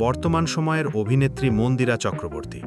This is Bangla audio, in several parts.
বর্তমান সময়ের অভিনেত্রী মন্দিরা চক্রবর্তী।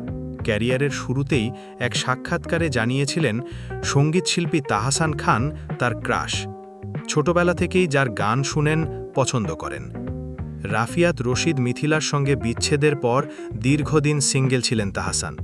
ক্যারিয়ারের শুরুতেই এক সাক্ষাৎকারে জানিয়েছিলেন সঙ্গীতশিল্পী তাহাসান খান তার ক্রাশ। ছোটবেলা থেকেই যার গান শুনেন, পছন্দ করেন। রাফিয়াত রশিদ মিথিলার সঙ্গে বিচ্ছেদের পর দীর্ঘদিন সিঙ্গেল ছিলেন তাহাসান।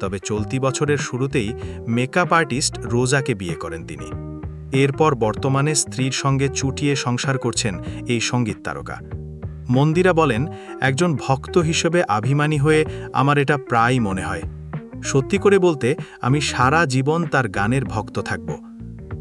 তবে চলতি বছরের শুরুতেই মেকআপ আর্টিস্ট রোজাকে বিয়ে করেন তিনি। এরপর বর্তমানে স্ত্রীর সঙ্গে চুটিয়ে সংসার করছেন এই সংগীত তারকা। মন্দিরা বলেন, একজন ভক্ত হিসেবে আভিমানী হয়ে আমার এটা প্রায়ই মনে হয়। সত্যি করে বলতে, আমি সারা জীবন তার গানের ভক্ত থাকব।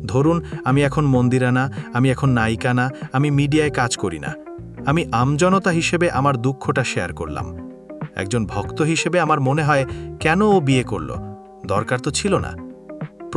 ধরুন, আমি এখন মন্দিরা না, আমি এখন নায়িকা না, আমি মিডিয়ায় কাজ করি না। আমি আমজনতা হিসেবে আমার দুঃখটা শেয়ার করলাম। একজন ভক্ত হিসেবে আমার মনে হয়, কেন ও বিয়ে করল? দরকার তো ছিল না।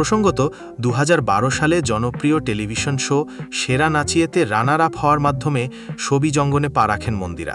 প্রসঙ্গত, দুহাজার বারো সালে জনপ্রিয় টেলিভিশন শো সেরা নাচিয়েতে রানার আপ হওয়ার মাধ্যমে ছবি জঙ্গনে পা রাখেন মন্দিরা।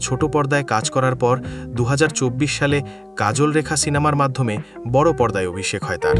ছোট পর্দায় কাজ করার পর দুহাজার চব্বিশ সালে কাজল রেখা সিনেমার মাধ্যমে বড় পর্দায় অভিষেক হয় তার।